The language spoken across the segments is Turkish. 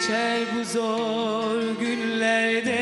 Geçer bu zor günlerde.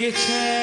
Geçer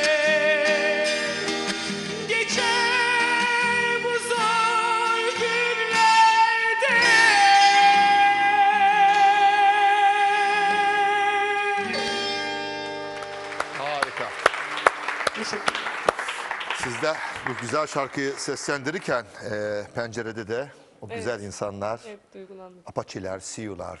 Siz de bu güzel şarkıyı seslendirirken e, pencerede de o güzel insanlar, Hep duygulandım. Apache'ler, Sioux'lar,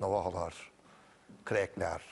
Navajo'lar, Crack'ler,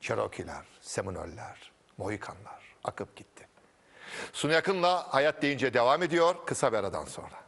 Cherokee'ler, Seminole'ler, Mohikanlar akıp gitti. Sunu Yakın'la Hayat Deyince devam ediyor kısa bir aradan sonra.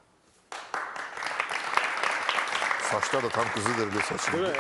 Saçlar da tam Kızılderili saçı.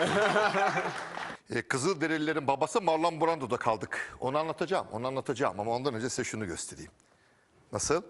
E, Kızılderililerin babası Marlon Brando'da kaldık. Onu anlatacağım, onu anlatacağım ama ondan önce size şunu göstereyim. Nasıl?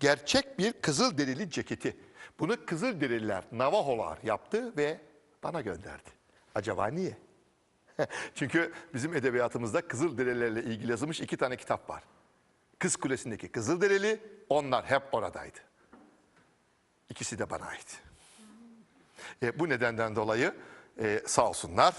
Gerçek bir Kızılderili ceketi. Bunu Kızılderililer, Navajolar yaptı ve bana gönderdi. Acaba niye? Çünkü bizim edebiyatımızda Kızılderililerle ilgili yazılmış iki tane kitap var. Kız Kulesi'ndeki Kızılderili, onlar hep oradaydı. İkisi de bana ait. E, bu nedenden dolayı e, sağ olsunlar.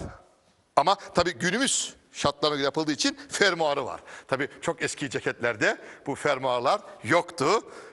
Ama tabii günümüz şartlarına yapıldığı için fermuarı var. Tabii çok eski ceketlerde bu fermuarlar yoktu.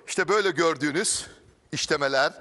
İşte böyle gördüğünüz işlemeler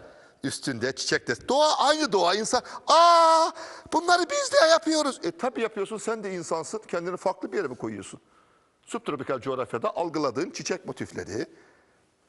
üstünde çiçekte. Doğa aynı doğa insan. Aa bunları biz de yapıyoruz. E tabii yapıyorsun sen de insansın. Kendini farklı bir yere mi koyuyorsun? Subtropikal coğrafyada algıladığın çiçek motifleri,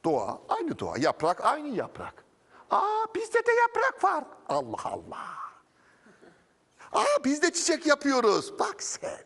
doğa aynı doğa, yaprak aynı yaprak. Aa bizde de yaprak var. Allah Allah. Aa biz de çiçek yapıyoruz. Bak sen.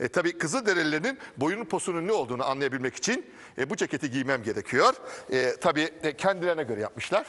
E tabii Kızılderililerin boyunun posunun ne olduğunu anlayabilmek için e, bu ceketi giymem gerekiyor. E, tabii e, kendilerine göre yapmışlar.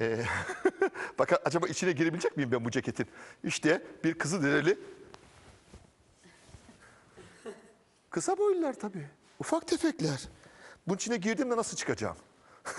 E, bakın acaba içine girebilecek miyim ben bu ceketin? İşte bir Kızılderili. Kısa boylular tabii. Ufak tefekler. Bunun içine girdim de nasıl çıkacağım?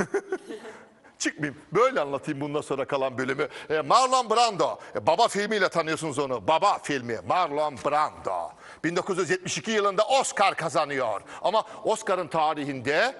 Çıkmayayım. Böyle anlatayım bundan sonra kalan bölümü. E, Marlon Brando. E, Baba filmiyle tanıyorsunuz onu. Baba filmi. Marlon Brando. 1972 yılında Oscar kazanıyor. Ama Oscar'ın tarihinde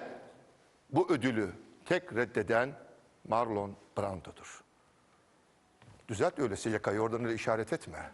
bu ödülü tek reddeden Marlon Brando'dur. Düzelt öyleyse yakayı oradan öyle işaret etme.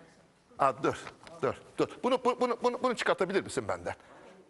Aa, dur, dur, dur. Bunu, bu- bunu, bunu, bunu çıkartabilir misin benden?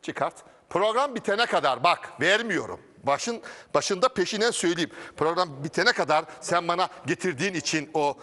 Çıkart. Program bitene kadar bak vermiyorum. Başın başında peşinen söyleyeyim. Program bitene kadar sen bana getirdiğin için o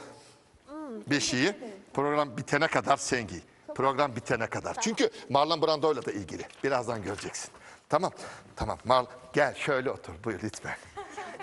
beşiği program bitene kadar sen giy. Program bitene kadar. Çünkü Marlon Brando'yla da ilgili. Birazdan göreceksin. Tamam. Tamam. Marlon gel şöyle otur. Buyur lütfen.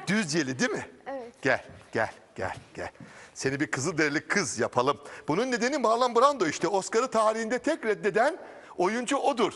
Düzceli değil mi? Evet. Gel, gel, gel, gel. Seni bir Kızılderili kız yapalım. Bunun nedeni Marlon Brando işte. Oscar'ı tarihinde tek reddeden oyuncu odur.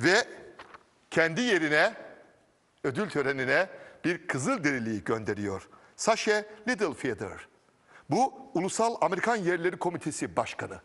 Ve kendi yerine ödül törenine bir Kızılderiliyi gönderiyor. Sasha Littlefeather. Bu Ulusal Amerikan Yerleri Komitesi Başkanı.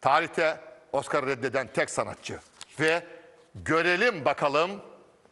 Tarihte Oscar reddeden tek sanatçı. Ve görelim bakalım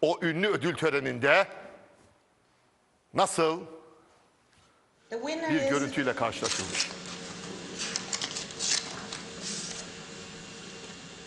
o ünlü ödül töreninde nasıl bir görüntüyle karşılaşılmış.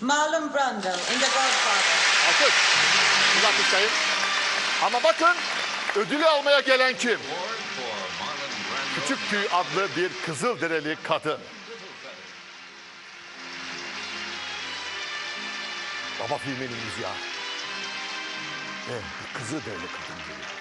Marlon Brando in The Godfather. Alkış. Bir alkışlayın. Ama bakın ödülü almaya gelen kim? Küçük Tüy adlı bir Kızılderili kadın. Baba filminin müziği. Evet, bir Kızılderili kadın geliyor.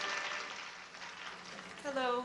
Hello,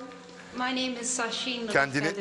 my name is Sashin Kendini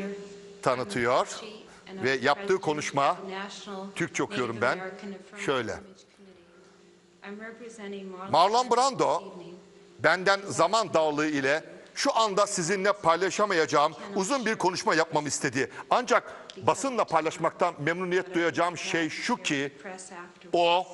tanıtıyor ve yaptığı konuşma Türkçe okuyorum ben. Şöyle. Marlon Brando. Benden zaman darlığı ile şu anda sizinle paylaşamayacağım uzun bir konuşma yapmamı istedi. Ancak basınla paylaşmaktan memnuniyet duyacağım şey şu ki o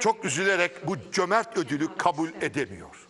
çok üzülerek bu cömert ödülü kabul edemiyor.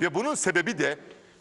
Ve bunun sebebi de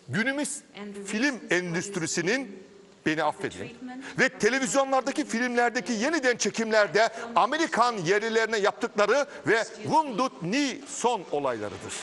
günümüz film endüstrisinin beni affedin ve televizyonlardaki filmlerdeki yeniden çekimlerde Amerikan yerlilerine yaptıkları ve Wounded Knee son olaylarıdır.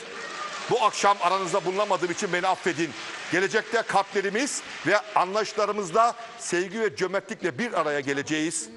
Bu akşam aranızda bulunamadığım için beni affedin. Gelecekte kalplerimiz ve anlayışlarımızda sevgi ve cömertlikle bir araya geleceğiz.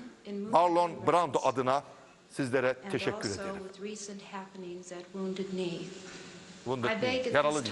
Marlon Brando adına sizlere teşekkür ederim. Wounded Knee. Yaralı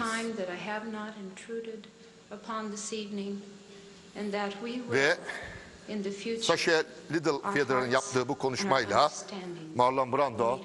Ve Sasha Littlefeather'ın yaptığı bu konuşmayla Marlon Brando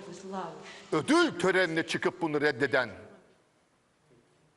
ödül törenine çıkıp bunu reddeden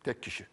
tek kişi.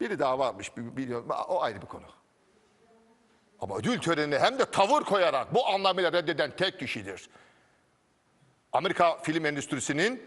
Biri daha varmış bi- biliyorum o ayrı bir konu. Ama ödül törenine hem de tavır koyarak bu anlamıyla reddeden tek kişidir. Amerika film endüstrisinin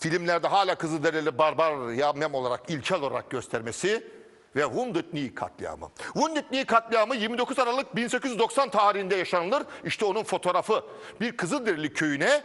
filmlerde hala Kızılderili barbar yamyam olarak ilkel olarak göstermesi ve Wounded Knee katliamı. Wounded Knee katliamı 29 Aralık 1890 tarihinde yaşanılır. İşte onun fotoğrafı. Bir Kızılderili köyüne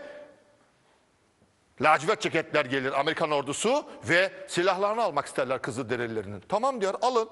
lacivert ceketler gelir Amerikan ordusu ve silahlarını almak isterler Kızılderililerinin. Tamam diyor alın.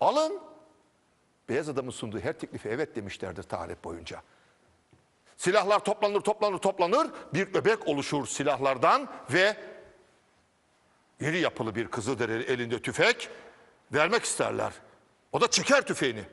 Alın. Beyaz adamın sunduğu her teklife evet demişlerdir tarih boyunca. Silahlar toplanır, toplanır, toplanır. Bir öbek oluşur silahlardan ve iri yapılı bir Kızılderili elinde tüfek vermek isterler. O da çeker tüfeğini.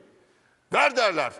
Ver derler.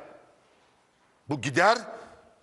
Bu gider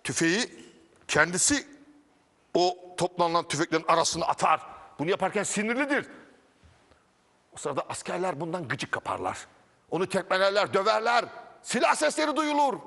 tüfeği kendisi o toplanılan tüfeklerin arasına atar. Bunu yaparken sinirlidir. O sırada askerler bundan gıcık kaparlar. Onu tekmelerler, döverler. Silah sesleri duyulur.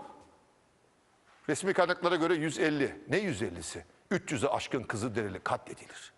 Resmi kaynaklara göre 150. Ne 150'si? 300'e aşkın Kızılderili katledilir.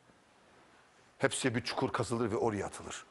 Hepsi bir çukur kazılır ve oraya atılır.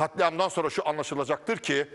Katliamdan sonra şu anlaşılacaktır ki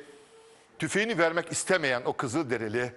tüfeğini vermek istemeyen o Kızılderili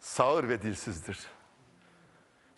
sağır ve dilsizdir.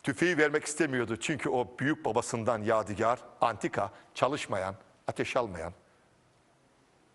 Tüfeği vermek istemiyordu çünkü o büyük babasından yadigar, antika, çalışmayan, ateş almayan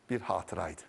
bir hatıraydı.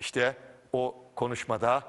İşte o konuşmada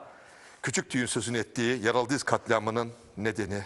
küçük tüyün sözünü ettiği yaralı diz katliamının nedeni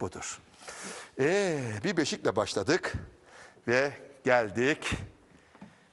budur. Ee, bir beşikle başladık ve geldik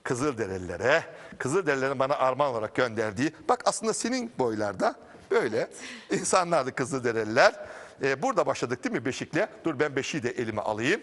Kızılderililere. Kızılderililerin bana armağan olarak gönderdiği, bak aslında senin boylarda böyle insanlardı Kızılderililer. Ee, burada başladık değil mi beşikle? Dur ben beşiği de elime alayım.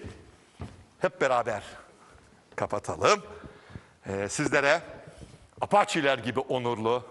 Hep beraber kapatalım. Ee, sizlere Apaçiler gibi onurlu,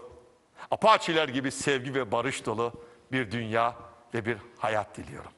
Apaçiler gibi sevgi ve barış dolu bir dünya ve bir hayat diliyorum.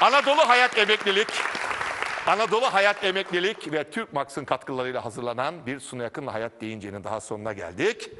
Anadolu Hayat Emeklilik, Anadolu Hayat Emeklilik ve Türk Max'ın katkılarıyla hazırlanan bir Sunu Yakın'la Hayat deyincenin daha sonuna geldik.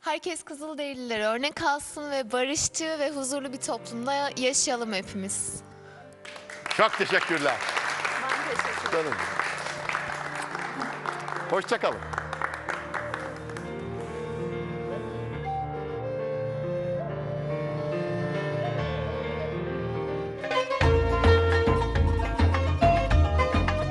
Herkes Kızılderililere örnek alsın ve barışçı ve huzurlu bir toplumda yaşayalım hepimiz. Çok teşekkürler. Ben teşekkür Canım. Hoşçakalın.